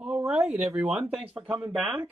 All right, everyone. Thanks for coming back.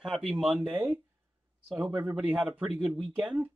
Happy Monday. So I hope everybody had a pretty good weekend.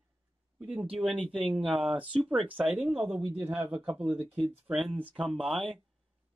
We didn't do anything uh, super exciting, although we did have a couple of the kids' friends come by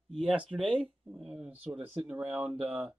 yesterday, uh, sort of sitting around, uh,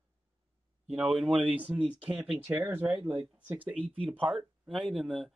you know, in one of these in these camping chairs, right, like six to eight feet apart, right, and the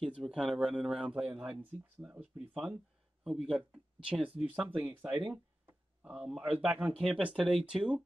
kids were kind of running around playing hide and seek, so that was pretty fun. Hope you got a chance to do something exciting. Um, I was back on campus today too,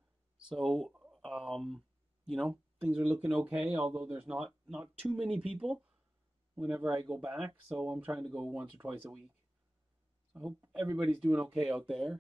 so um, you know things are looking okay. Although there's not not too many people whenever I go back, so I'm trying to go once or twice a week. I hope everybody's doing okay out there.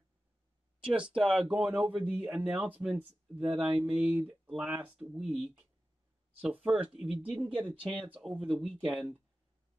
Just uh, going over the announcements that I made last week. So first, if you didn't get a chance over the weekend,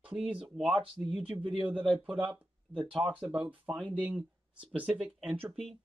please watch the YouTube video that I put up that talks about finding specific entropy.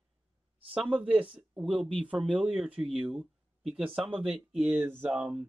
Some of this will be familiar to you because some of it is, um,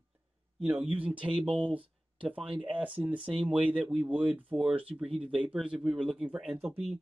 you know, using tables to find S in the same way that we would for superheated vapors if we were looking for enthalpy,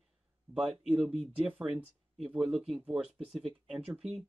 but it'll be different if we're looking for specific entropy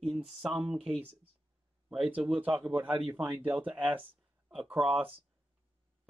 in some cases, right? So we'll talk about how do you find delta S across,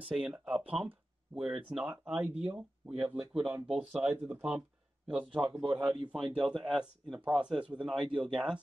say, an, a pump where it's not ideal. We have liquid on both sides of the pump. We also talk about how do you find delta S in a process with an ideal gas.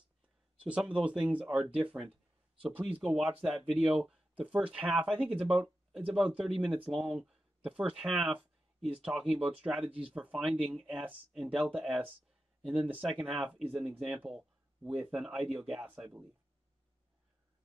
So some of those things are different. So please go watch that video. The first half, I think it's about it's about 30 minutes long. The first half is talking about strategies for finding S and delta S, and then the second half is an example with an ideal gas, I believe.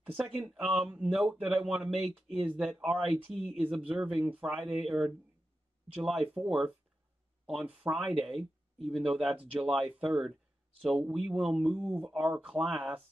The second um, note that I want to make is that RIT is observing Friday or July 4th on Friday, even though that's July 3rd. So we will move our class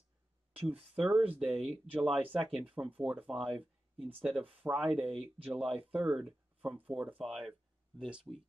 to Thursday, July 2nd from 4 to 5 instead of Friday, July 3rd from 4 to 5 this week.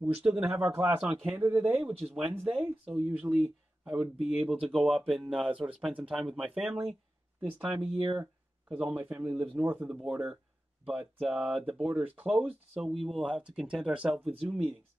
We're still going to have our class on Canada Day, which is Wednesday. So usually I would be able to go up and uh, sort of spend some time with my family this time of year because all my family lives north of the border. But uh, the border is closed, so we will have to content ourselves with Zoom meetings.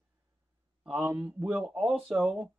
Um, we'll also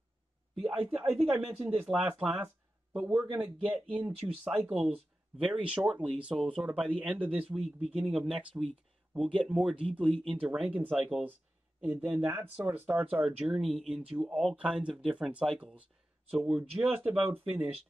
be, I, th- I think I mentioned this last class, but we're going to get into cycles very shortly. So, sort of by the end of this week, beginning of next week, we'll get more deeply into Rankine cycles. And then that sort of starts our journey into all kinds of different cycles. So, we're just about finished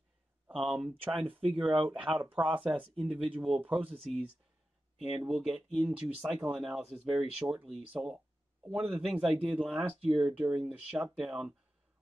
um, trying to figure out how to process individual processes. And we'll get into cycle analysis very shortly. So, one of the things I did last year during the shutdown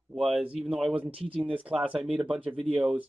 was even though I wasn't teaching this class, I made a bunch of videos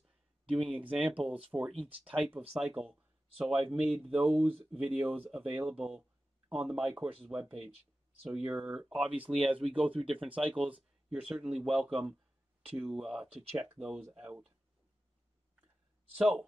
doing examples for each type of cycle. So I've made those videos available on the My Courses webpage. So you're obviously, as we go through different cycles, you're certainly welcome to uh, to check those out. So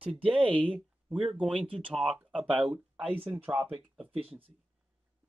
today we're going to talk about isentropic efficiency.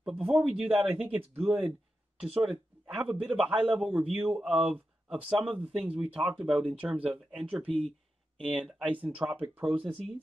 But before we do that, I think it's good to sort of have a bit of a high level review of of some of the things we talked about in terms of entropy and isentropic processes.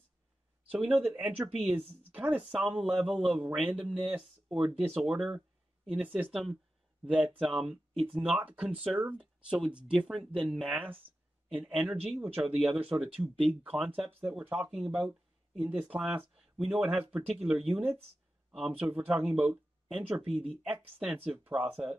So we know that entropy is kind of some level of randomness or disorder in a system that um, it's not conserved, so it's different than mass and energy, which are the other sort of two big concepts that we're talking about in this class. We know it has particular units. Um, so if we're talking about entropy, the extensive process,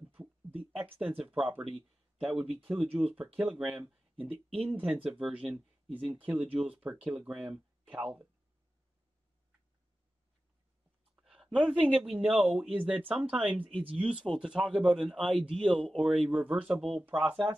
the extensive property, that would be kilojoules per kilogram, and the intensive version is in kilojoules per kilogram Kelvin. Another thing that we know is that sometimes it's useful to talk about an ideal or a reversible process.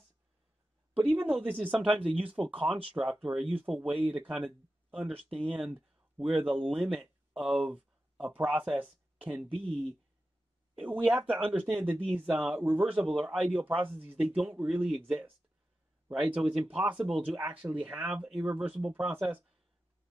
But even though this is sometimes a useful construct or a useful way to kind of understand where the limit of a process can be, we have to understand that these uh, reversible or ideal processes they don't really exist right? So it's impossible to actually have a reversible process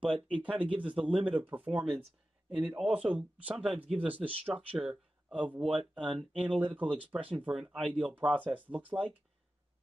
but it kind of gives us the limit of performance and it also sometimes gives us the structure of what an analytical expression for an ideal process looks like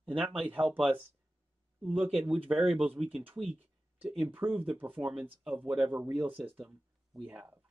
and that might help us look at which variables we can tweak to improve the performance of whatever real system we have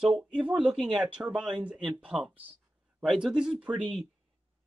so if we're looking at turbines and pumps, right? So this is pretty,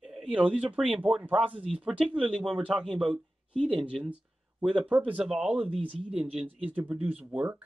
eh, you know, these are pretty important processes, particularly when we're talking about heat engines, where the purpose of all of these heat engines is to produce work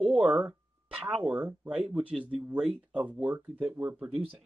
or power, right, which is the rate of work that we're producing.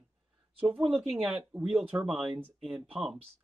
So if we're looking at real turbines and pumps,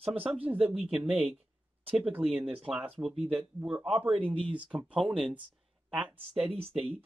some assumptions that we can make typically in this class will be that we're operating these components at steady state,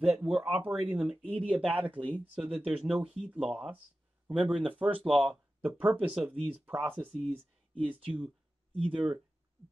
that we're operating them adiabatically so that there's no heat loss. Remember in the first law, the purpose of these processes is to either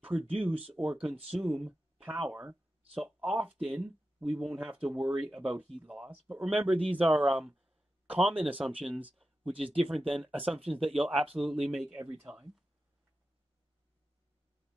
produce or consume power. So often we won't have to worry about heat loss. But remember, these are um, common assumptions, which is different than assumptions that you'll absolutely make every time.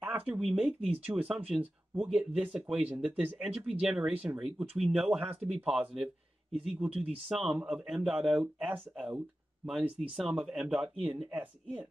After we make these two assumptions, we'll get this equation that this entropy generation rate, which we know has to be positive, is equal to the sum of m dot out s out minus the sum of m dot in s in.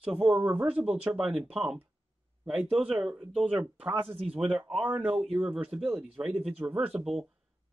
So for a reversible turbine and pump, right, those are those are processes where there are no irreversibilities, right? If it's reversible,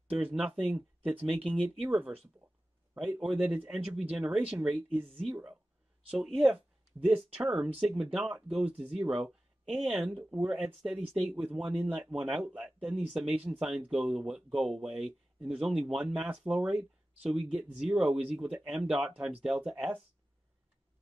there's nothing that's making it irreversible, right? Or that its entropy generation rate is zero. So if this term sigma dot goes to zero and we're at steady state with one inlet, one outlet, then these summation signs go, go away and there's only one mass flow rate. So we get zero is equal to m dot times delta S.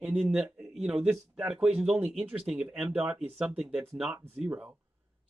And in the, you know, this, that equation is only interesting if m dot is something that's not zero.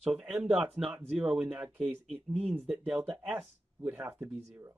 So if m dot's not zero in that case, it means that delta S would have to be zero.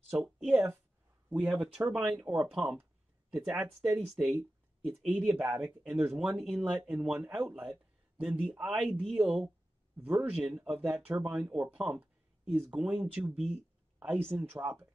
So if we have a turbine or a pump that's at steady state, it's adiabatic, and there's one inlet and one outlet, then the ideal version of that turbine or pump is going to be isentropic,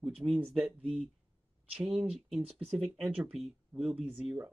which means that the change in specific entropy will be zero.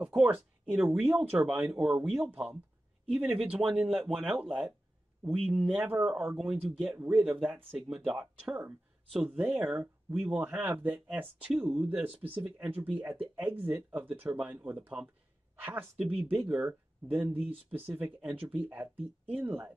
Of course, in a real turbine or a real pump, even if it's one inlet, one outlet, we never are going to get rid of that sigma dot term. So there we will have that S2, the specific entropy at the exit of the turbine or the pump, has to be bigger than the specific entropy at the inlet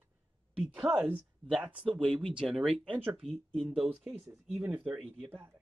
because that's the way we generate entropy in those cases, even if they're adiabatic.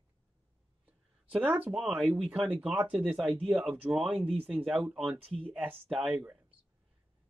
So that's why we kind of got to this idea of drawing these things out on TS diagrams.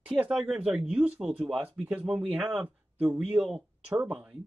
TS diagrams are useful to us because when we have the real turbine,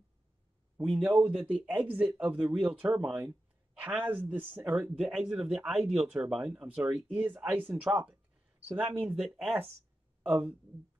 we know that the exit of the real turbine has this, or the exit of the ideal turbine, I'm sorry, is isentropic. So that means that S of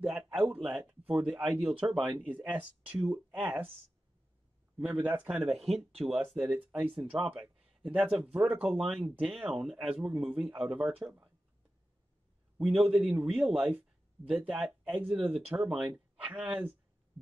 that outlet for the ideal turbine is S2S. Remember, that's kind of a hint to us that it's isentropic. And that's a vertical line down as we're moving out of our turbine. We know that in real life, that that exit of the turbine has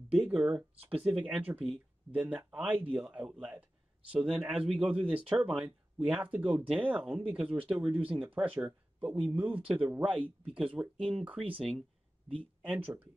bigger specific entropy than the ideal outlet. So then as we go through this turbine, we have to go down because we're still reducing the pressure, but we move to the right because we're increasing the entropy.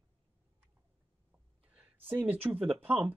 Same is true for the pump,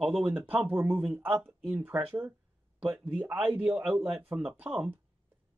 although in the pump we're moving up in pressure, but the ideal outlet from the pump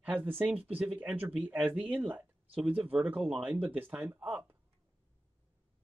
has the same specific entropy as the inlet. So it's a vertical line, but this time up.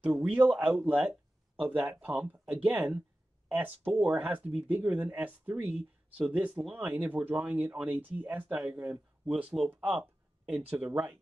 The real outlet of that pump, again, S4 has to be bigger than S3. So this line, if we're drawing it on a TS diagram, will slope up and to the right.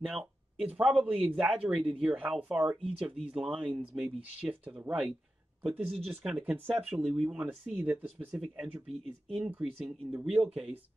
Now, it's probably exaggerated here how far each of these lines maybe shift to the right, but this is just kind of conceptually, we want to see that the specific entropy is increasing in the real case,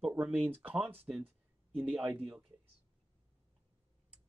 but remains constant in the ideal case.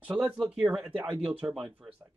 So let's look here at the ideal turbine for a second.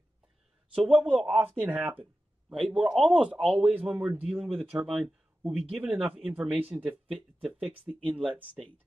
So what will often happen, right? We're almost always, when we're dealing with a turbine, we'll be given enough information to, fit, to fix the inlet state.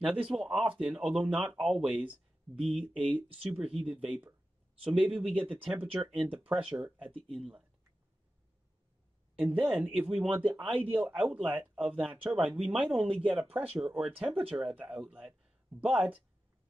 Now this will often, although not always, be a superheated vapor. So maybe we get the temperature and the pressure at the inlet. And then if we want the ideal outlet of that turbine, we might only get a pressure or a temperature at the outlet. But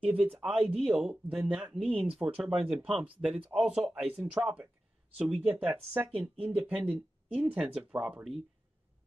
if it's ideal, then that means for turbines and pumps that it's also isentropic. So we get that second independent intensive property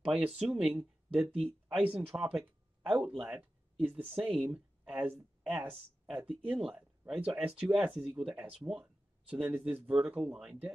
by assuming that the isentropic outlet is the same as S at the inlet, right? So S2S is equal to S1. So then it's this vertical line down.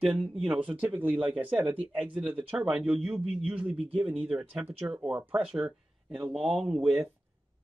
Then, you know, so typically, like I said, at the exit of the turbine, you'll be usually be given either a temperature or a pressure, and along with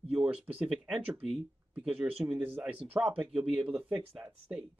your specific entropy, because you're assuming this is isentropic, you'll be able to fix that state.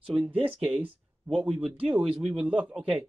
So in this case, what we would do is we would look, okay,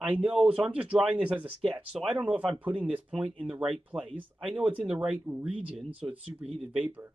I know, so I'm just drawing this as a sketch. So I don't know if I'm putting this point in the right place. I know it's in the right region, so it's superheated vapor.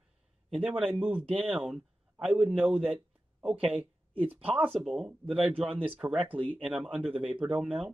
And then when I move down, I would know that, okay, it's possible that I've drawn this correctly and I'm under the vapor dome now.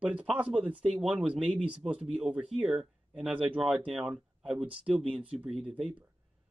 But it's possible that state one was maybe supposed to be over here. And as I draw it down, I would still be in superheated vapor.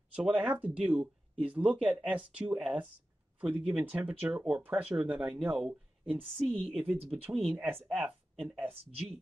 So what I have to do is look at S2S for the given temperature or pressure that I know and see if it's between SF and SG.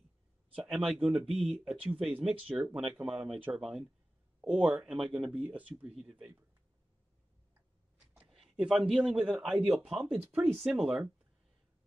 So am I going to be a two-phase mixture when I come out of my turbine, or am I going to be a superheated vapor? If I'm dealing with an ideal pump, it's pretty similar,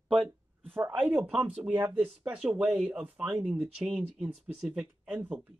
but for ideal pumps, we have this special way of finding the change in specific enthalpy.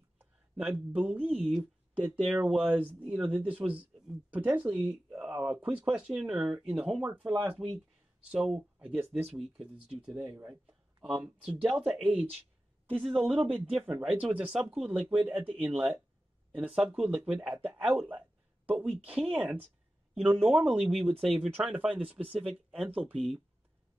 Now, I believe that there was, you know, that this was potentially a quiz question or in the homework for last week so I guess this week because it's due today, right? Um, so delta H, this is a little bit different, right? So it's a subcooled liquid at the inlet and a subcooled liquid at the outlet. But we can't, you know, normally we would say if you're trying to find the specific enthalpy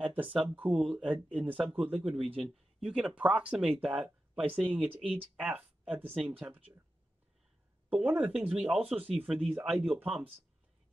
at the subcool at, in the subcooled liquid region, you can approximate that by saying it's HF at the same temperature. But one of the things we also see for these ideal pumps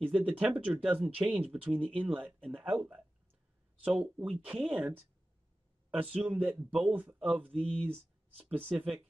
is that the temperature doesn't change between the inlet and the outlet. So we can't assume that both of these specific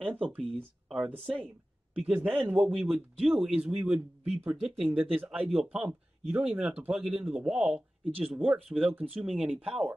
enthalpies are the same because then what we would do is we would be predicting that this ideal pump you don't even have to plug it into the wall it just works without consuming any power.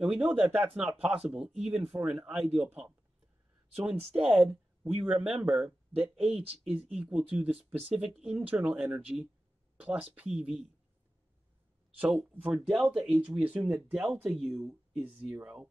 And we know that that's not possible even for an ideal pump. So instead we remember that h is equal to the specific internal energy plus pv so for delta H, we assume that delta U is zero,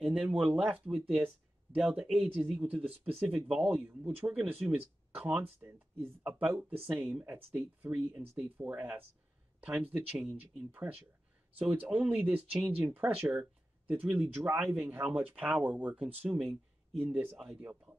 and then we're left with this delta H is equal to the specific volume, which we're going to assume is constant, is about the same at state 3 and state 4s, times the change in pressure. So it's only this change in pressure that's really driving how much power we're consuming in this ideal pump.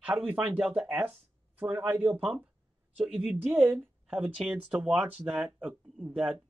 How do we find delta S for an ideal pump? So if you did have a chance to watch that uh, that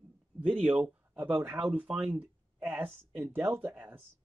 video about how to find S and delta S,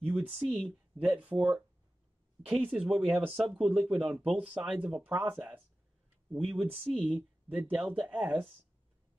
you would see that for cases where we have a subcooled liquid on both sides of a process, we would see that delta S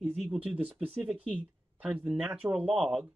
is equal to the specific heat times the natural log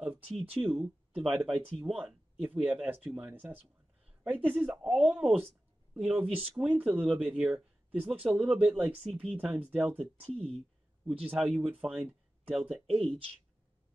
of T2 divided by T1 if we have S2 minus S1. Right? This is almost, you know, if you squint a little bit here, this looks a little bit like Cp times delta T, which is how you would find delta H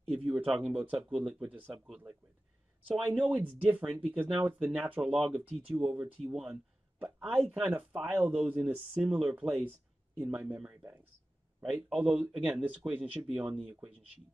if you were talking about subcooled liquid to subcooled liquid. So I know it's different because now it's the natural log of T2 over T1, but I kind of file those in a similar place in my memory banks, right? Although, again, this equation should be on the equation sheet.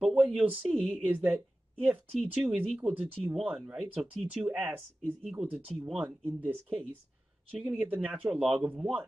But what you'll see is that if T2 is equal to T1, right? So T2S is equal to T1 in this case, so you're going to get the natural log of 1,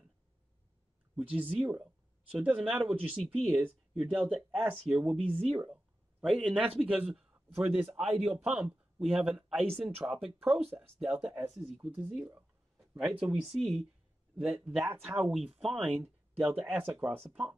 which is 0. So it doesn't matter what your CP is, your delta S here will be 0, right? And that's because for this ideal pump, we have an isentropic process. Delta S is equal to 0, right? So we see that that's how we find delta S across the pump.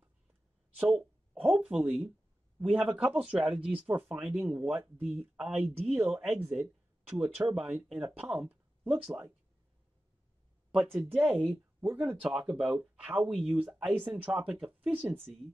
So hopefully, we have a couple strategies for finding what the ideal exit to a turbine in a pump looks like. But today, we're going to talk about how we use isentropic efficiency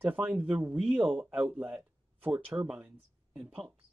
to find the real outlet for turbines and pumps.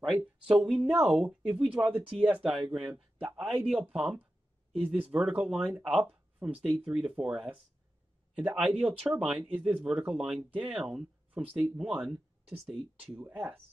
Right? So we know if we draw the TS diagram, the ideal pump is this vertical line up from state 3 to 4S, and the ideal turbine is this vertical line down from state 1 to state 2S.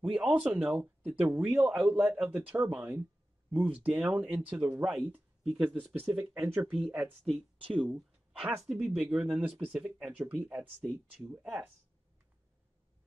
We also know that the real outlet of the turbine moves down and to the right because the specific entropy at state 2 has to be bigger than the specific entropy at state 2s.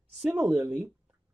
Similarly,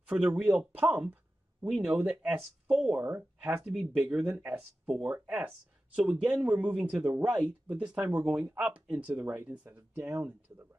for the real pump, we know that S4 has to be bigger than S4S. So again, we're moving to the right, but this time we're going up into the right instead of down into the right.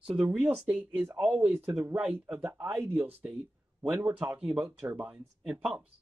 So the real state is always to the right of the ideal state when we're talking about turbines and pumps.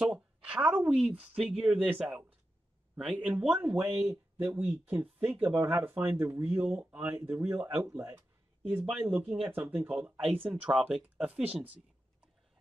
So how do we figure this out? Right? And one way that we can think about how to find the real uh, the real outlet is by looking at something called isentropic efficiency.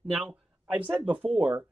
Now, I've said before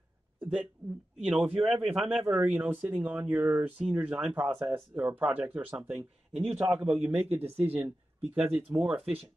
that you know if you're ever if I'm ever you know sitting on your senior design process or project or something and you talk about you make a decision because it's more efficient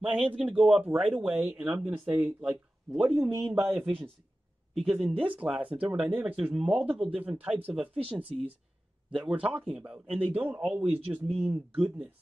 my hand's going to go up right away and I'm going to say like what do you mean by efficiency because in this class in thermodynamics there's multiple different types of efficiencies that we're talking about and they don't always just mean goodness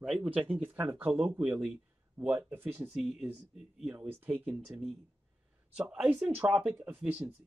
right which I think is kind of colloquially what efficiency is you know is taken to mean so isentropic efficiency,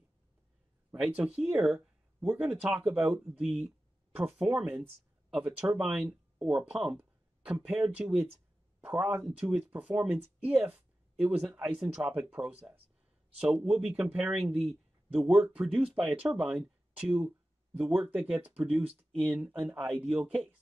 right? So here we're going to talk about the performance of a turbine or a pump compared to its pro- to its performance if it was an isentropic process. So we'll be comparing the the work produced by a turbine to the work that gets produced in an ideal case,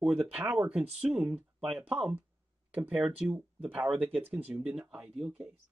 or the power consumed by a pump compared to the power that gets consumed in an ideal case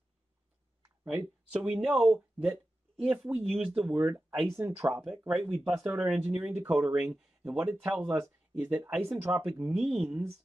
right? So we know that if we use the word isentropic, right, we bust out our engineering decoder ring, and what it tells us is that isentropic means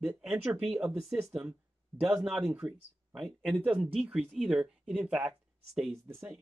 that entropy of the system does not increase, right? And it doesn't decrease either. It, in fact, stays the same,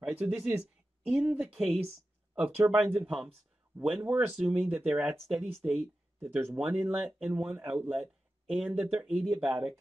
right? So this is in the case of turbines and pumps when we're assuming that they're at steady state, that there's one inlet and one outlet, and that they're adiabatic,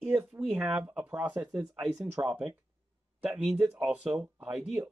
if we have a process that's isentropic, that means it's also ideal.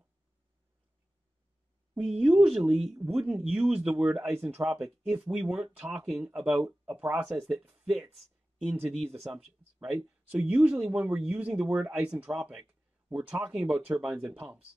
We usually wouldn't use the word isentropic if we weren't talking about a process that fits into these assumptions, right? So usually when we're using the word isentropic, we're talking about turbines and pumps,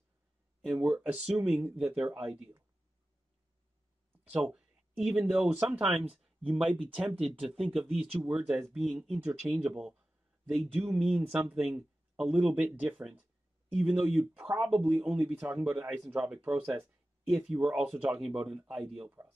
and we're assuming that they're ideal. So even though sometimes you might be tempted to think of these two words as being interchangeable, they do mean something a little bit different, even though you'd probably only be talking about an isentropic process if you were also talking about an ideal process.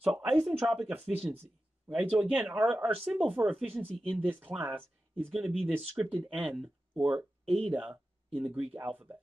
So isentropic efficiency, right? So again, our, our symbol for efficiency in this class is going to be this scripted N or eta in the Greek alphabet.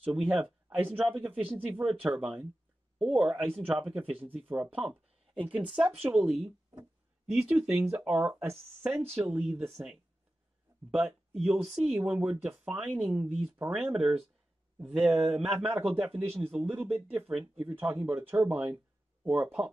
So we have isentropic efficiency for a turbine or isentropic efficiency for a pump. And conceptually, these two things are essentially the same. But you'll see when we're defining these parameters, the mathematical definition is a little bit different if you're talking about a turbine or a pump.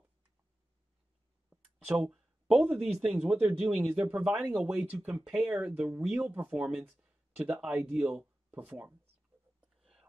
So both of these things, what they're doing is they're providing a way to compare the real performance to the ideal performance.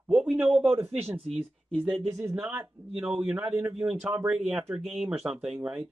What we know about efficiencies is that this is not, you know, you're not interviewing Tom Brady after a game or something, right?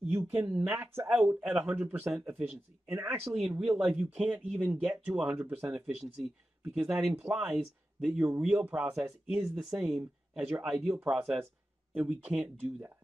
you can max out at 100% efficiency. And actually, in real life, you can't even get to 100% efficiency because that implies that your real process is the same as your ideal process, and we can't do that,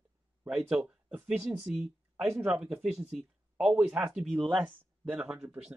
right? So, efficiency, isentropic efficiency, always has to be less than 100%.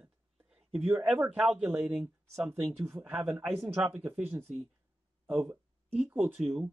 If you're ever calculating something to have an isentropic efficiency of equal to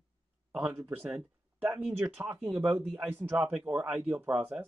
100%, that means you're talking about the isentropic or ideal process.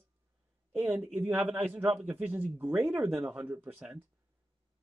And if you have an isentropic efficiency greater than 100%,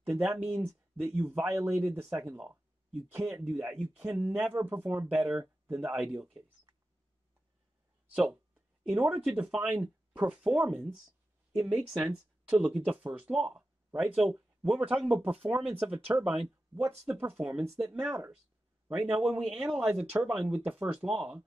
then that means that you violated the second law. You can't do that. You can never perform better than the ideal case. So, in order to define performance, it makes sense to look at the first law, right? So, when we're talking about performance of a turbine, what's the performance that matters, right? Now, when we analyze a turbine with the first law,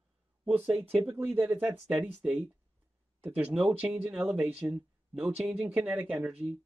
we'll say typically that it's at steady state, that there's no change in elevation, no change in kinetic energy.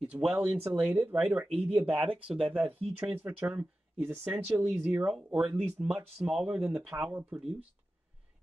It's well insulated, right, or adiabatic, so that that heat transfer term is essentially zero, or at least much smaller than the power produced.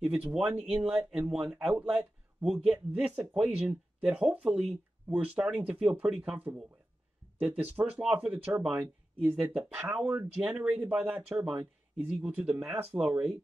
If it's one inlet and one outlet, we'll get this equation that hopefully we're starting to feel pretty comfortable with. That this first law for the turbine is that the power generated by that turbine is equal to the mass flow rate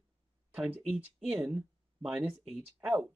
times H in minus H out,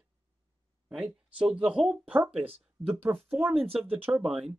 right? So the whole purpose, the performance of the turbine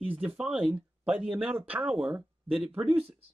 is defined by the amount of power that it produces,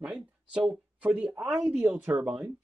right? So for the ideal turbine,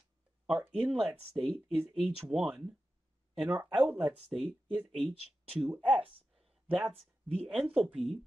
our inlet state is H1 and our outlet state is H2S. That's the enthalpy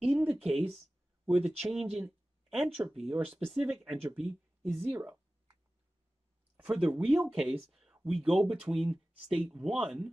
in the case where the change in entropy or specific entropy is zero. For the real case, we go between state one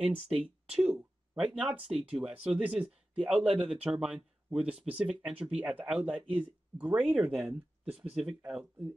and state two, right? Not state 2s. So this is the outlet of the turbine where the specific entropy at the outlet is greater than the specific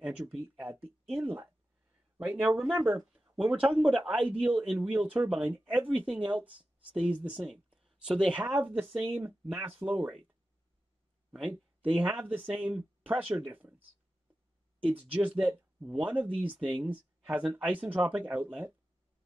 entropy at the inlet, right? Now remember, when we're talking about an ideal and real turbine, everything else stays the same. So they have the same mass flow rate, right? They have the same pressure difference. It's just that one of these things has an isentropic outlet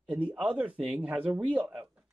and the other thing has a real outlet.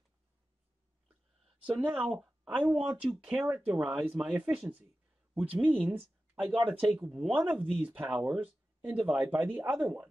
So now I want to characterize my efficiency, which means I got to take one of these powers and divide by the other one.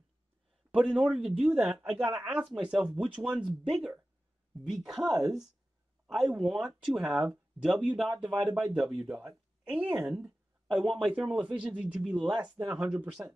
But in order to do that, I got to ask myself which one's bigger because I want to have W dot divided by W dot and I want my thermal efficiency to be less than 100%.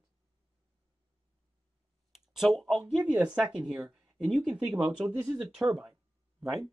So I'll give you a second here and you can think about so this is a turbine, right?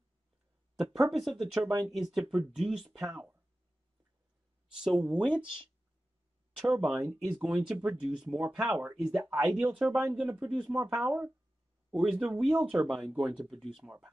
The purpose of the turbine is to produce power. So which turbine is going to produce more power? Is the ideal turbine going to produce more power? Or is the real turbine going to produce more power?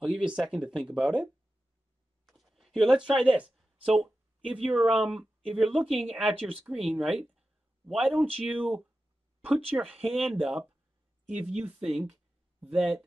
I'll give you a second to think about it. Here, let's try this. So if you're um if you're looking at your screen, right, why don't you put your hand up if you think that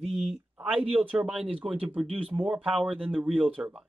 the ideal turbine is going to produce more power than the real turbine.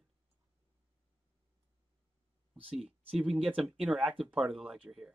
We'll see. See if we can get some interactive part of the lecture here.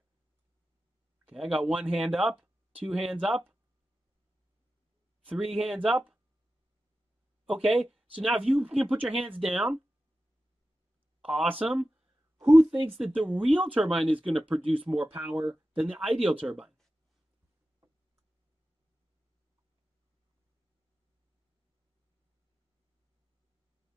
Okay, I got one hand up, two hands up, three hands up. Okay, so now if you can put your hands down, awesome. Who thinks that the real turbine is going to produce more power than the ideal turbine?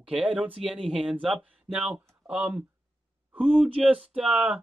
Okay, I don't see any hands up. Now, um, who just uh,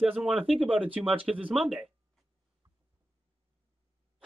doesn't want to think about it too much because it's Monday?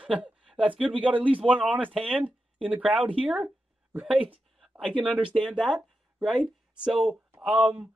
That's good. We got at least one honest hand in the crowd here, right? I can understand that, right? So, um,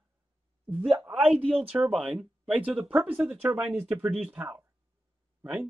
the ideal turbine, right? So the purpose of the turbine is to produce power, right?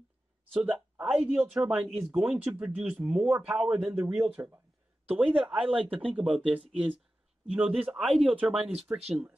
So the ideal turbine is going to produce more power than the real turbine the way that I like to think about this is, you know, this ideal turbine is frictionless,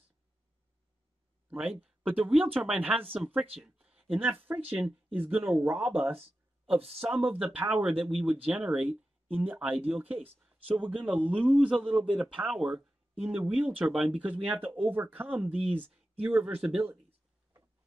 right? But the real turbine has some friction, and that friction is going to rob us of some of the power that we would generate in the ideal case. So we're going to lose a little bit of power in the real turbine because we have to overcome these irreversibilities,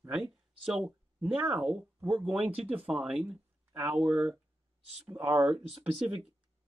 right? So now we're going to define our our specific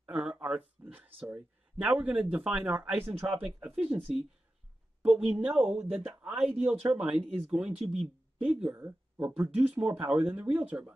our, our sorry. Now we're going to define our isentropic efficiency, but we know that the ideal turbine is going to be bigger or produce more power than the real turbine,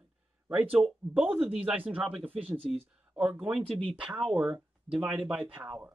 right? So both of these isentropic efficiencies are going to be power divided by power.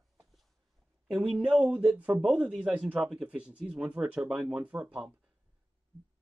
And we know that for both of these isentropic efficiencies, one for a turbine, one for a pump,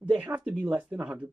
they have to be less than 100%.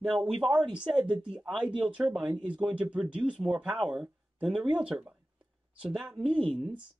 Now, we've already said that the ideal turbine is going to produce more power than the real turbine. So that means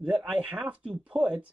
that I have to put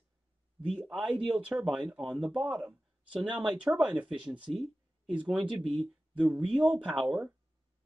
the ideal turbine on the bottom. So now my turbine efficiency is going to be the real power,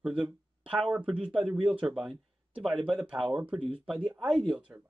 or the power produced by the real turbine, divided by the power produced by the ideal turbine.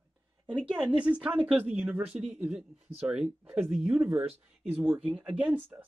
And again, this is kind of because the university isn't sorry, because the universe is working against us,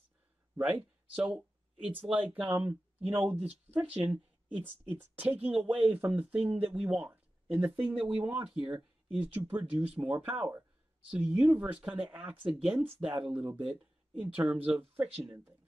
right? So it's like um, you know, this friction it's it's taking away from the thing that we want. And the thing that we want here is to produce more power. So the universe kind of acts against that a little bit in terms of friction and things,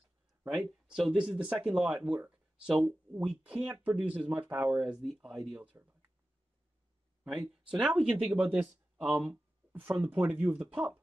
right? So this is the second law at work. So we can't produce as much power as the ideal turbine, right? So now we can think about this um, from the point of view of the pump,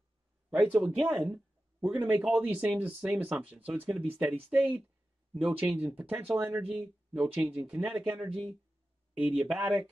right? So again, we're going to make all these same same assumptions. So it's going to be steady state, no change in potential energy, no change in kinetic energy, adiabatic,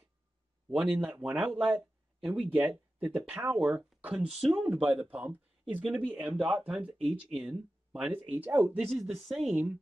one inlet, one outlet, and we get that the power consumed by the pump is going to be m dot times h in minus h out. This is the same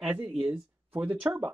as it is for the turbine,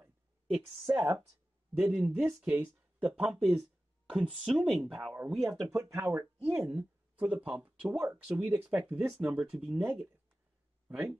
except that in this case, the pump is consuming power. We have to put power in for the pump to work. So we'd expect this number to be negative, right?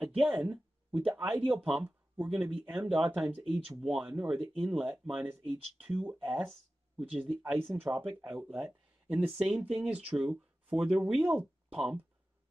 Again, with the ideal pump, we're going to be m dot times H1 or the inlet minus H2S, which is the isentropic outlet. And the same thing is true for the real pump,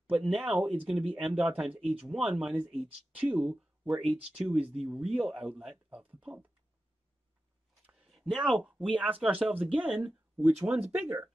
but now it's going to be m dot times H1 minus H2, where H2 is the real outlet of the pump. Now we ask ourselves again, which one's bigger?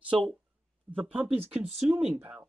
So the pump is consuming power,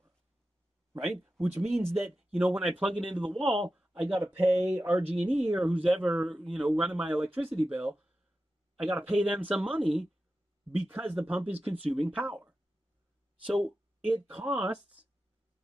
right? Which means that, you know, when I plug it into the wall, I got to pay RG&E or who's ever, you know, running my electricity bill. I got to pay them some money because the pump is consuming power. So it costs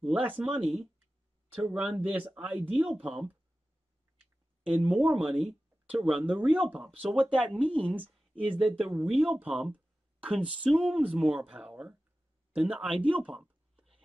less money to run this ideal pump and more money to run the real pump. So what that means is that the real pump consumes more power than the ideal pump.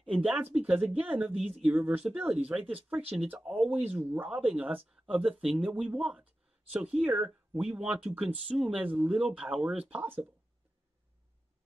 And that's because, again, of these irreversibilities, right? This friction, it's always robbing us of the thing that we want. So here, we want to consume as little power as possible.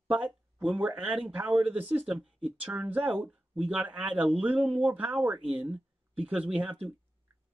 But when we're adding power to the system, it turns out we got to add a little more power in because we have to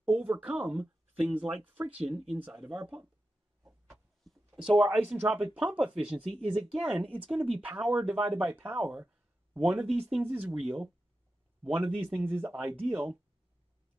overcome things like friction inside of our pump. So our isentropic pump efficiency is again, it's going to be power divided by power. One of these things is real, one of these things is ideal,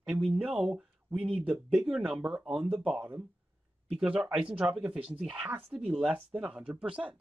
and we know we need the bigger number on the bottom because our isentropic efficiency has to be less than 100%.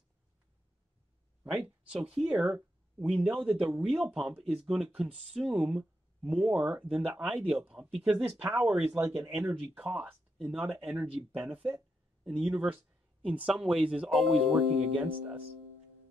Right? So here we know that the real pump is going to consume more than the ideal pump because this power is like an energy cost and not an energy benefit. And the universe in some ways is always working against us.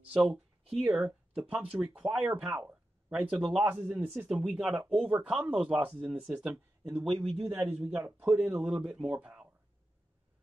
So here, the pumps require power, right? So the losses in the system, we got to overcome those losses in the system. And the way we do that is we got to put in a little bit more power.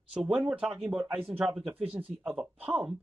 So when we're talking about isentropic efficiency of a pump,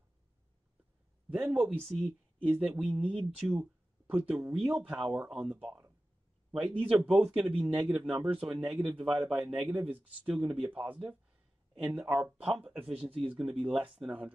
then what we see is that we need to put the real power on the bottom, right? These are both going to be negative numbers. So a negative divided by a negative is still going to be a positive and our pump efficiency is going to be less than 100%.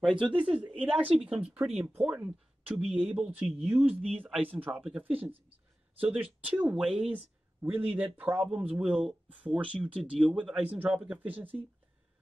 Right? So this is it actually becomes pretty important to be able to use these isentropic efficiencies. So there's two ways really that problems will force you to deal with isentropic efficiency.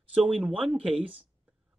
So in one case,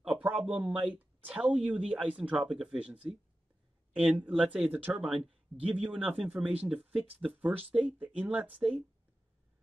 a problem might tell you the isentropic efficiency and let's say it's a turbine, give you enough information to fix the first state, the inlet state.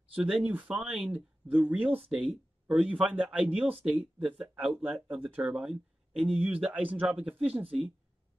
So then you find the real state, or you find the ideal state that's the outlet of the turbine, and you use the isentropic efficiency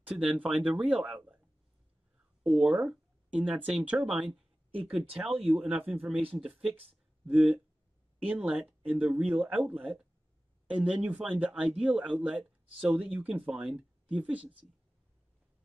to then find the real outlet. Or in that same turbine, it could tell you enough information to fix the inlet and the real outlet, and then you find the ideal outlet so that you can find the efficiency.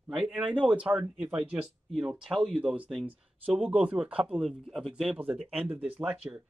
Right? And I know it's hard if I just, you know, tell you those things. So we'll go through a couple of, of examples at the end of this lecture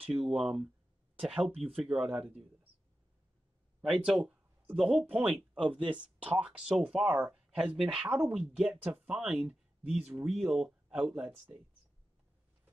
to um, to help you figure out how to do this. Right? So the whole point of this talk so far has been how do we get to find these real outlet states?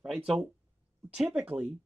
Right? So typically,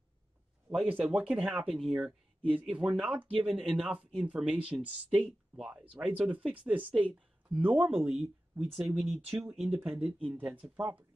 like I said, what can happen here is if we're not given enough information state wise, right? So to fix this state, normally we'd say we need two independent intensive properties.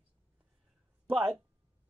But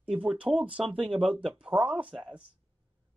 if we're told something about the process,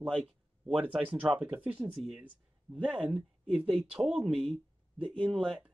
like what its isentropic efficiency is, then if they told me the inlet,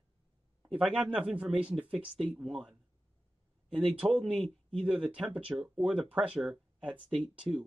if I got enough information to fix state one, and they told me either the temperature or the pressure at state two,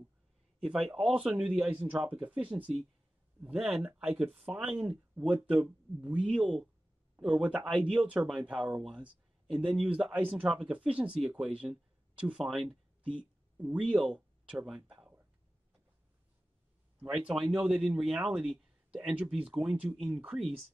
if I also knew the isentropic efficiency, then I could find what the real or what the ideal turbine power was, and then use the isentropic efficiency equation to find the real turbine power. Right? So I know that in reality, the entropy is going to increase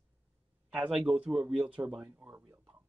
as I go through a real turbine or a real pump.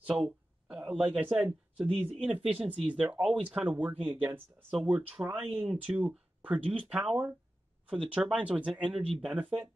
So, uh, like I said, so these inefficiencies, they're always kind of working against us. So we're trying to produce power for the turbine, so it's an energy benefit.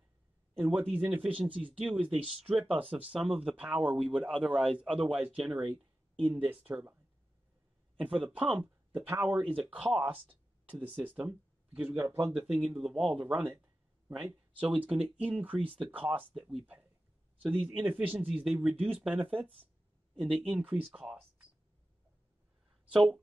And what these inefficiencies do is they strip us of some of the power we would otherwise otherwise generate in this turbine. And for the pump, the power is a cost to the system because we got to plug the thing into the wall to run it, right? So it's going to increase the cost that we pay. So these inefficiencies, they reduce benefits and they increase costs. So,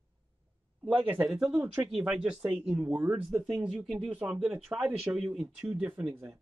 like I said, it's a little tricky if I just say in words the things you can do. So I'm going to try to show you in two different examples.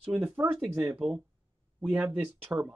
So in the first example, we have this turbine.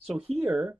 So here,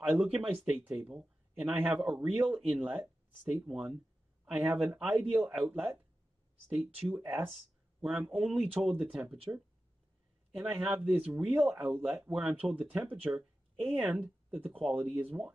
I look at my state table and I have a real inlet, state one. I have an ideal outlet, state 2S, where I'm only told the temperature. And I have this real outlet where I'm told the temperature and that the quality is 1.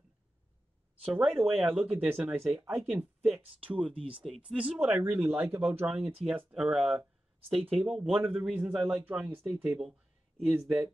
So right away I look at this and I say I can fix two of these states. This is what I really like about drawing a TS or a state table. One of the reasons I like drawing a state table is that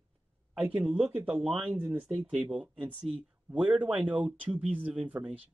I can look at the lines in the state table and see where do I know two pieces of information,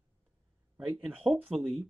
right? And hopefully,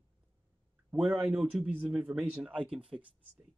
where I know two pieces of information, I can fix the state.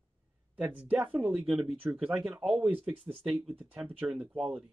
That's definitely going to be true because I can always fix the state with the temperature and the quality.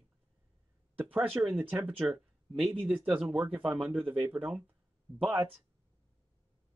The pressure and the temperature, maybe this doesn't work if I'm under the vapor dome, but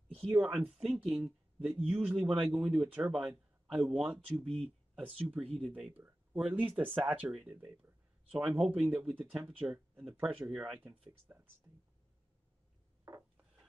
here I'm thinking that usually when I go into a turbine, I want to be a superheated vapor or at least a saturated vapor. So I'm hoping that with the temperature and the pressure here, I can fix that state.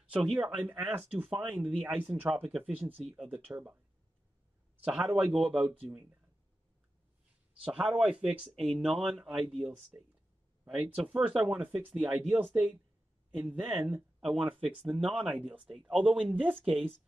So here I'm asked to find the isentropic efficiency of the turbine. So how do I go about doing that? So how do I fix a non-ideal state, right? So first I want to fix the ideal state, and then I want to fix the non-ideal state. Although in this case,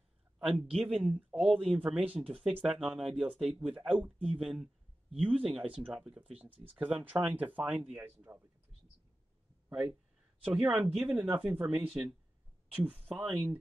I'm given all the information to fix that non-ideal state without even using isentropic efficiencies because I'm trying to find the isentropic efficiency, right? So here I'm given enough information to find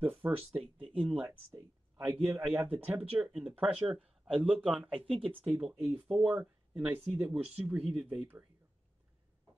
the first state, the inlet state. I give, I have the temperature and the pressure. I look on, I think it's table A4, and I see that we're superheated vapor.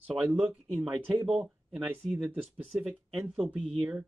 So I look in my table and I see that the specific enthalpy here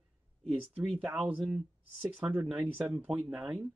is 3,697.9.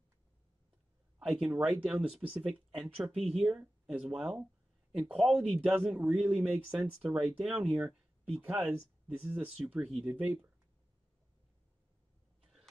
I can write down the specific entropy here as well. And quality doesn't really make sense to write down here because this is a superheated vapor.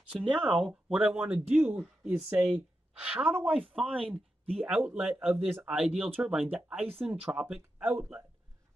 So now what I want to do is say, how do I find the outlet of this ideal turbine, the isentropic outlet,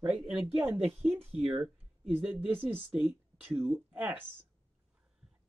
right? And again, the hint here is that this is state 2s.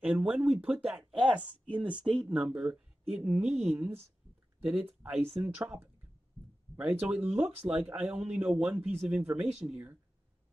And when we put that s in the state number, it means that it's isentropic, right? So it looks like I only know one piece of information here,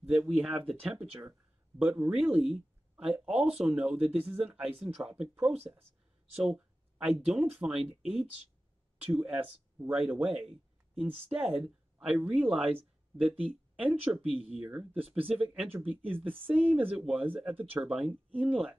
that we have the temperature, but really I also know that this is an isentropic process. So I don't find H2S right away. Instead, I realize that the entropy here, the specific entropy, is the same as it was at the turbine inlet.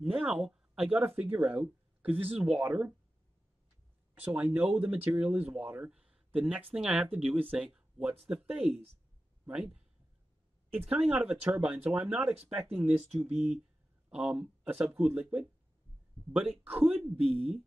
Now I got to figure out, because this is water, so I know the material is water. The next thing I have to do is say, what's the phase, right? It's coming out of a turbine, so I'm not expecting this to be um, a subcooled liquid, but it could be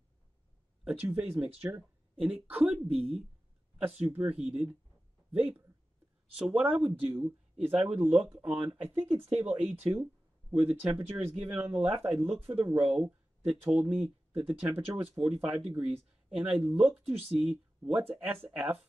a two-phase mixture, and it could be a superheated vapor. So what I would do is I would look on, I think it's table A2, where the temperature is given on the left. I'd look for the row that told me that the temperature was 45 degrees, and I'd look to see what's SF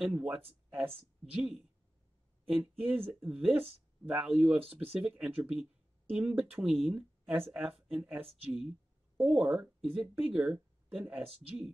and what's SG. And is this value of specific entropy in between SF and SG, or is it bigger than SG?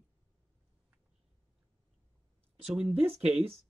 So in this case,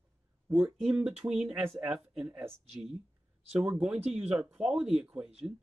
we're in between SF and SG, so we're going to use our quality equation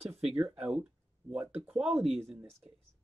to figure out what the quality is in this case.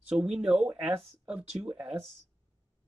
So we know S of 2S,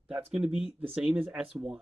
that's going to be the same as S1.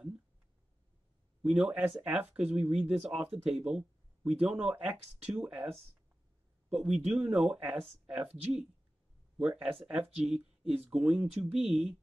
We know SF because we read this off the table. We don't know X2S, but we do know SFG, where SFG is going to be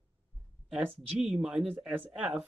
SG minus SF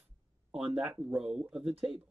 on that row of the table.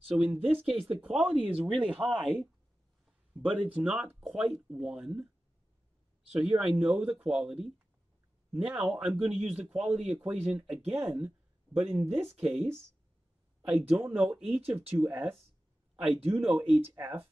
So in this case, the quality is really high, but it's not quite 1. So here I know the quality. Now I'm going to use the quality equation again, but in this case, I don't know h of 2s. I do know hf.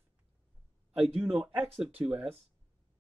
I do know x of 2s,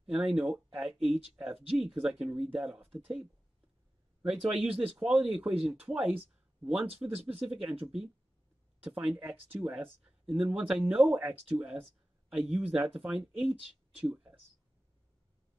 and I know hfg because I can read that off the table. Right? So I use this quality equation twice. Once for the specific entropy to find X2S, and then once I know X2S, I use that to find H2S.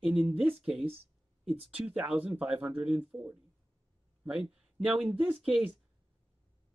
And in this case, it's 2,540, right? Now, in this case,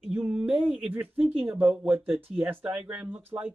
you may, if you're thinking about what the TS diagram looks like,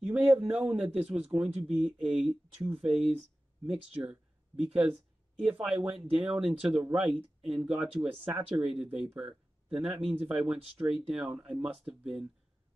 you may have known that this was going to be a two-phase mixture because if I went down and to the right and got to a saturated vapor, then that means if I went straight down, I must have been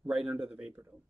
right under the vapor dome.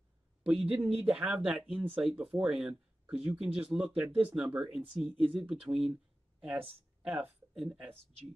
But you didn't need to have that insight beforehand because you can just look at this number and see is it between SF and SG.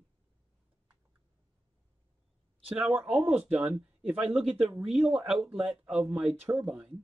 So now we're almost done. If I look at the real outlet of my turbine,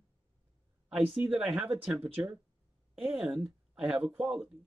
I see that I have a temperature and I have a quality.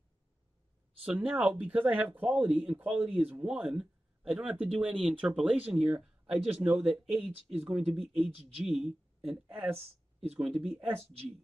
So now, because I have quality and quality is 1, I don't have to do any interpolation here. I just know that H is going to be HG and S is going to be SG.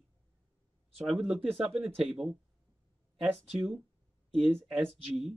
So I would look this up in a table. S2 is SG,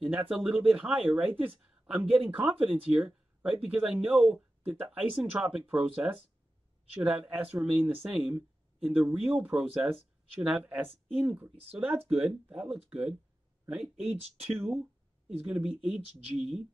and that's a little bit higher, right? This I'm getting confidence here, right? Because I know that the isentropic process should have S remain the same, and the real process should have S increase. So that's good. That looks good, right? H2 is going to be Hg,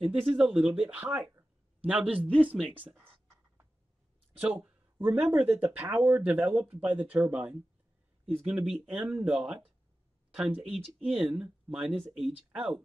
and this is a little bit higher. Now, does this make sense? So remember that the power developed by the turbine is going to be m dot times h in minus h out.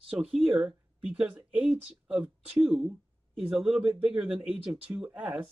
So here, because h of 2 is a little bit bigger than h of 2s,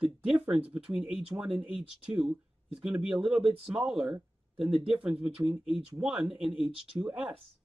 the difference between h1 and h2 is going to be a little bit smaller than the difference between h1 and h2s,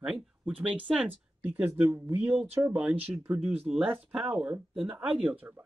right? Which makes sense because the real turbine should produce less power than the ideal turbine.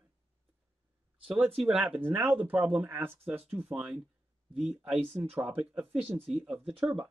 So let's see what happens. Now the problem asks us to find the isentropic efficiency of the turbine.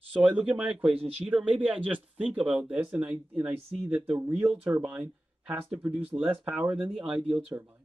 So I look at my equation sheet, or maybe I just think about this and I and I see that the real turbine has to produce less power than the ideal turbine.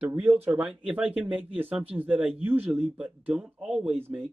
The real turbine, if I can make the assumptions that I usually but don't always make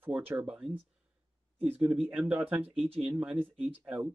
for turbines, is going to be m dot times h in minus h out.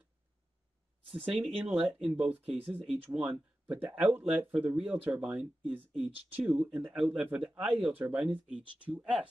It's the same inlet in both cases, h1, but the outlet for the real turbine is h2, and the outlet for the ideal turbine is h2s.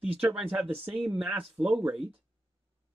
These turbines have the same mass flow rate,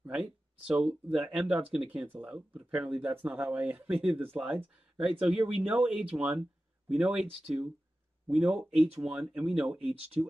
right? So the m dot's going to cancel out, but apparently that's not how I animated the slides, right? So here we know h1, we know h2, we know h1, and we know h2s.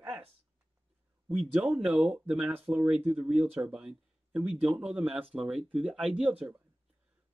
We don't know the mass flow rate through the real turbine, and we don't know the mass flow rate through the ideal turbine.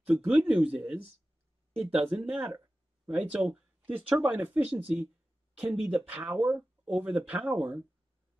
The good news is it doesn't matter, right? So this turbine efficiency can be the power over the power,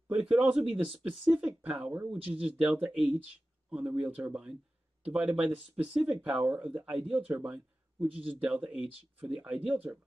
but it could also be the specific power, which is just delta H on the real turbine, divided by the specific power of the ideal turbine, which is just delta H for the ideal turbine,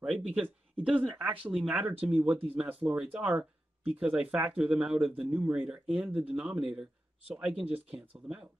right? Because it doesn't actually matter to me what these mass flow rates are because I factor them out of the numerator and the denominator, so I can just cancel them out.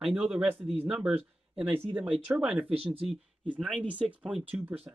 I know the rest of these numbers, and I see that my turbine efficiency is 96.2%.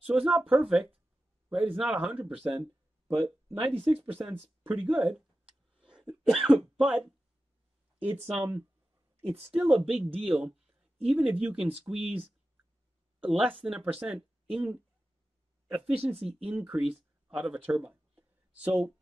So it's not perfect, right? It's not 100%, but 96% is pretty good. but it's um it's still a big deal even if you can squeeze less than a percent in efficiency increase out of a turbine. So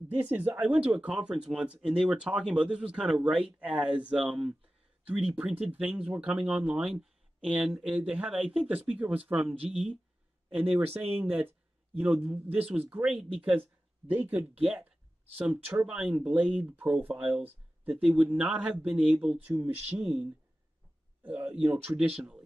this is I went to a conference once and they were talking about this was kind of right as um, 3D printed things were coming online and they had I think the speaker was from GE and they were saying that you know this was great because they could get some turbine blade profiles that they would not have been able to machine uh, you know traditionally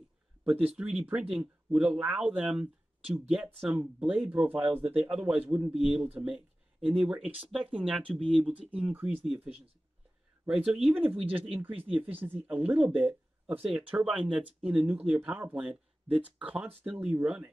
but this 3D printing would allow them to get some blade profiles that they otherwise wouldn't be able to make. And they were expecting that to be able to increase the efficiency, right? So even if we just increase the efficiency a little bit of, say, a turbine that's in a nuclear power plant that's constantly running,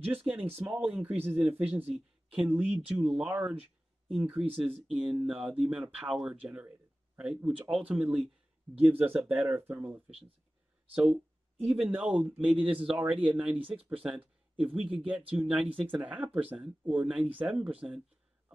just getting small increases in efficiency can lead to large increases in uh, the amount of power generated, right? Which ultimately gives us a better thermal efficiency. So even though maybe this is already at 96%, if we could get to 96.5% or 97%,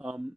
um,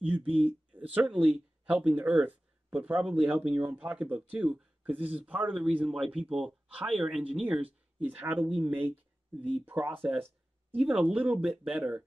you'd be certainly helping the earth, but probably helping your own pocketbook too, because this is part of the reason why people hire engineers is how do we make the process even a little bit better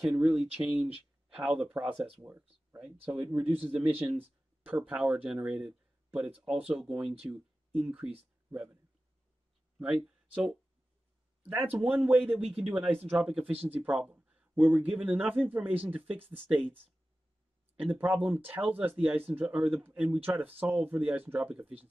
can really change how the process works, right? So it reduces emissions per power generated, but it's also going to increase revenue, right? So that's one way that we can do an isentropic efficiency problem, where we're given enough information to fix the states, and the problem tells us the isentropic, or the, and we try to solve for the isentropic efficiency.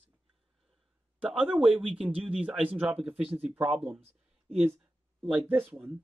The other way we can do these isentropic efficiency problems is like this one,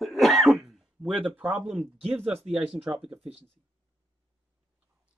where the problem gives us the isentropic efficiency.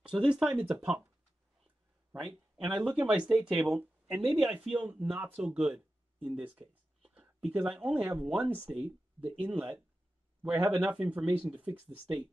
So this time it's a pump, right? And I look at my state table, and maybe I feel not so good in this case because I only have one state, the inlet, where I have enough information to fix the state.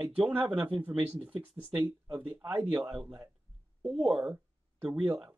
I don't have enough information to fix the state of the ideal outlet or the real outlet.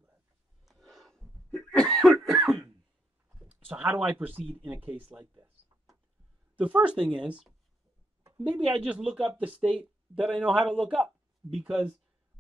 so, how do I proceed in a case like this? The first thing is maybe I just look up the state that I know how to look up because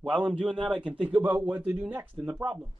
while I'm doing that, I can think about what to do next in the problem.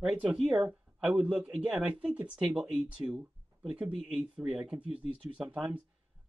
Right? So here I would look again, I think it's table A2, but it could be A3. I confuse these two sometimes.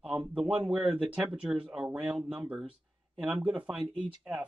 Um, the one where the temperatures are round numbers, and I'm going to find HF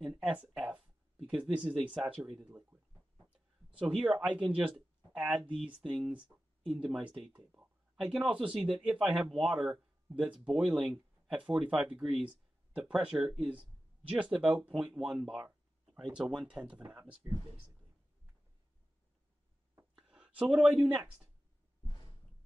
and SF because this is a saturated liquid. So here I can just add these things into my state table. I can also see that if I have water that's boiling at 45 degrees, the pressure is just about 0.1 bar, right? So one tenth of an atmosphere, basically. So what do I do next?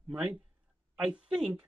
Right? I think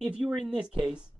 if you were in this case,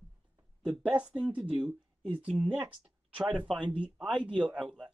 the best thing to do is to next try to find the ideal outlet.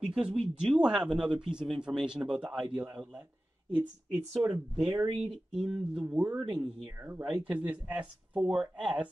Because we do have another piece of information about the ideal outlet. It's it's sort of buried in the wording here, right? Because this S4S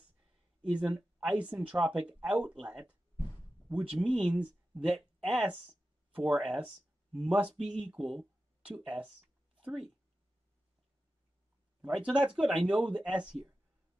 is an isentropic outlet, which means that S4S must be equal to S3. Right? So that's good. I know the S here,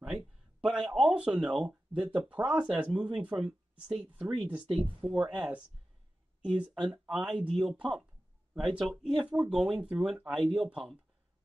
right? But I also know that the process moving from state 3 to state 4S is an ideal pump, right? So if we're going through an ideal pump,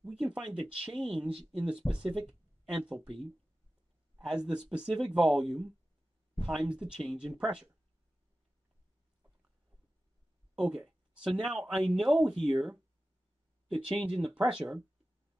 we can find the change in the specific enthalpy as the specific volume times the change in pressure. Okay, so now I know here the change in the pressure,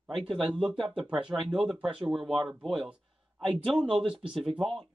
right? Because I looked up the pressure. I know the pressure where water boils. I don't know the specific volume.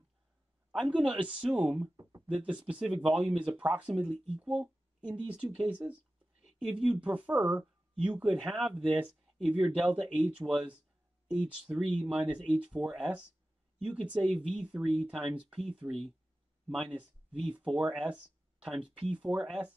I'm going to assume that the specific volume is approximately equal in these two cases. If you'd prefer, you could have this if your delta H was H3 minus H4S. You could say V3 times P3 minus V4S times P4S.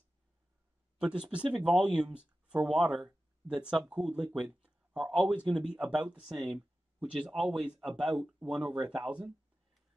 But the specific volumes for water that subcooled liquid are always going to be about the same, which is always about 1 over a 1,000.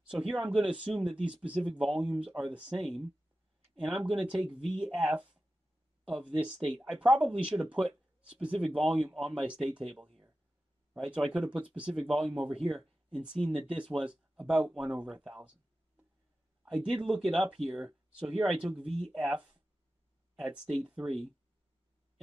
So here I'm going to assume that these specific volumes are the same, and I'm going to take VF of this state. I probably should have put specific volume on my state table here, right? So I could have put specific volume over here and seen that this was about 1 over a 1,000. I did look it up here. So here I took VF at state 3,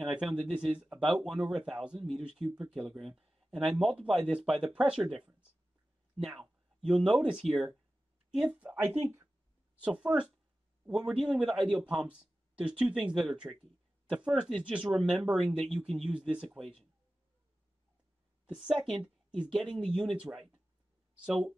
and I found that this is about 1 over 1,000 meters cubed per kilogram, and I multiply this by the pressure difference. Now, you'll notice here, if I think, so first, when we're dealing with ideal pumps, there's two things that are tricky. The first is just remembering that you can use this equation. The second is getting the units right. So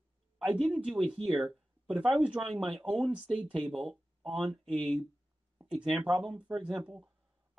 I didn't do it here, but if I was drawing my own state table on a exam problem, for example,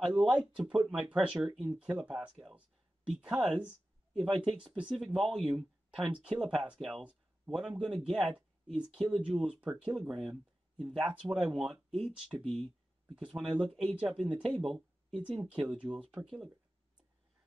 I like to put my pressure in kilopascals because if I take specific volume times kilopascals, what I'm going to get is kilojoules per kilogram, and that's what I want H to be because when I look H up in the table, it's in kilojoules per kilogram.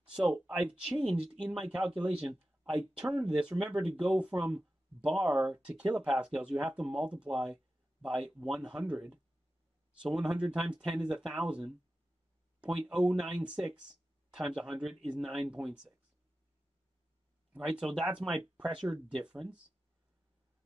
So I've changed in my calculation. I turned this, remember to go from bar to kilopascals, you have to multiply by 100. So 100 times 10 is 1,000. 0.096 times 100 is 9.6. Right, so that's my pressure difference.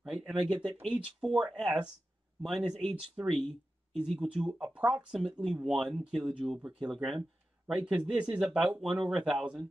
right? And I get that H4S minus H3 is equal to approximately 1 kilojoule per kilogram, right? Because this is about 1 over 1,000.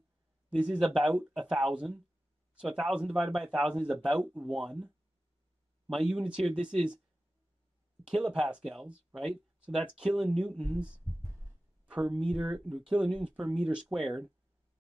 This is about 1,000. So 1,000 divided by 1,000 is about 1. My units here, this is kilopascals, right? So that's kilonewtons per meter, kilonewtons per meter squared,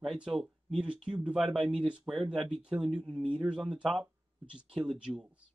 right? So meters cubed divided by meters squared, that'd be kilonewton meters on the top, which is kilojoules,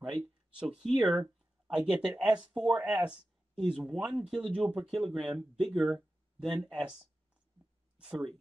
right? So here I get that S4S is one kilojoule per kilogram bigger than S3,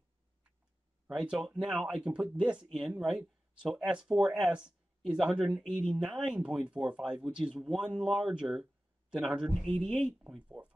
right? So now I can put this in, right? So S4S is 189.45, which is one larger than 188.45.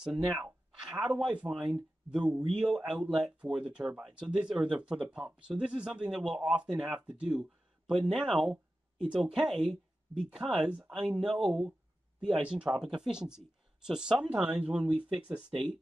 So now, how do I find the real outlet for the turbine? So this, or the for the pump. So this is something that we'll often have to do. But now it's okay because I know the isentropic efficiency. So sometimes when we fix a state,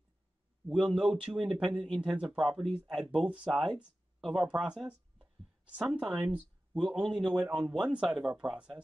we'll know two independent intensive properties at both sides of our process. Sometimes we'll only know it on one side of our process,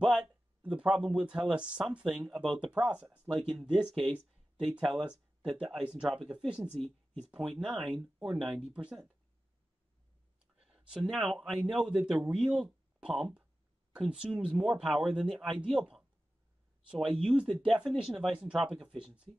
but the problem will tell us something about the process. Like in this case, they tell us that the isentropic efficiency is 0.9 or 90%. So now I know that the real pump consumes more power than the ideal pump. So I use the definition of isentropic efficiency,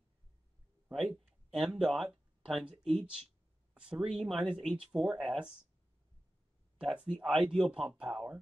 right? M dot times H3 minus H4S, that's the ideal pump power,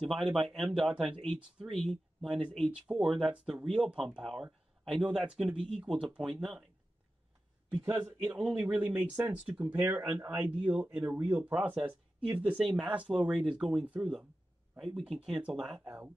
divided by M dot times H3 minus H4, that's the real pump power, I know that's going to be equal to 0.9. Because it only really makes sense to compare an ideal and a real process if the same mass flow rate is going through them, right? We can cancel that out.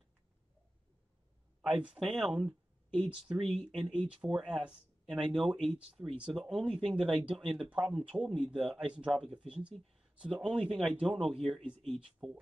I've found H3 and H4S, and I know H3. So the only thing that I don't, and the problem told me the isentropic efficiency, so the only thing I don't know here is H4.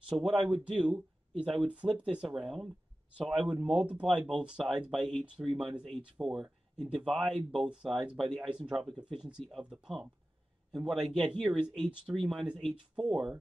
So what I would do is I would flip this around. So I would multiply both sides by H3 minus H4 and divide both sides by the isentropic efficiency of the pump. And what I get here is H3 minus H4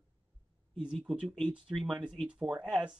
is equal to H3 minus H4S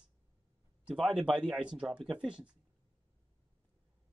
divided by the isentropic efficiency.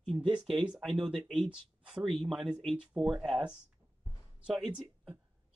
In this case, I know that H3 minus H4S, so it's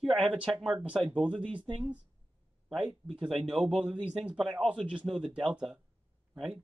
here I have a check mark beside both of these things, right? Because I know both of these things, but I also just know the delta, right?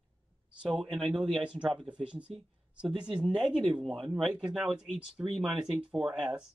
So, and I know the isentropic efficiency. So this is negative 1, right? Because now it's H3 minus H4S,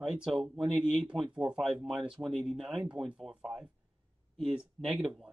right? So 188.45 minus 189.45 is negative 1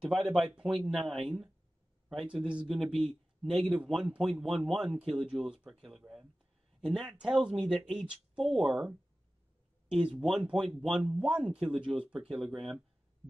divided by 0.9, right? So this is going to be negative 1.11 kilojoules per kilogram. And that tells me that H4 is 1.11 kilojoules per kilogram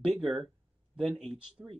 bigger than H3,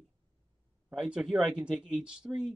right? So here I can take H3,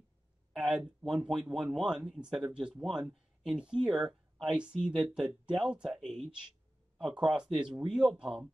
add 1.11 instead of just 1, and here I see that the delta H across this real pump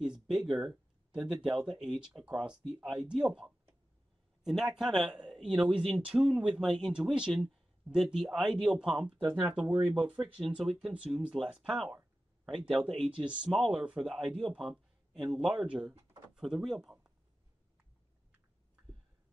is bigger than the delta H across the ideal pump. And that kind of, you know, is in tune with my intuition that the ideal pump doesn't have to worry about friction, so it consumes less power, right? Delta H is smaller for the ideal pump and larger for the real pump.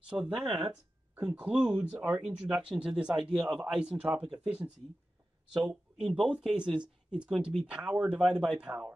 So that concludes our introduction to this idea of isentropic efficiency. So in both cases, it's going to be power divided by power.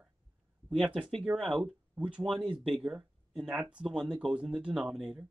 We have to figure out which one is bigger, and that's the one that goes in the denominator.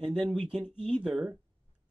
And then we can either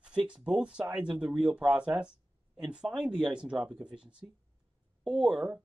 fix both sides of the real process and find the isentropic efficiency, or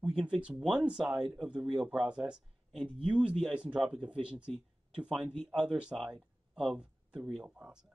we can fix one side of the real process and use the isentropic efficiency to find the other side of the real process.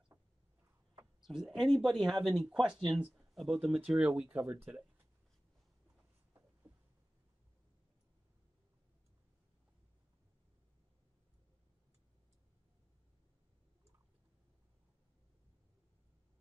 So does anybody have any questions about the material we covered today?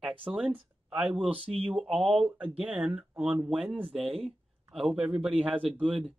Excellent. I will see you all again on Wednesday. I hope everybody has a good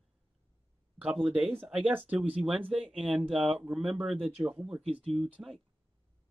couple of days, I guess, till we see Wednesday. And uh, remember that your homework is due tonight.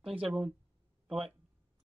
Thanks, everyone. Bye bye.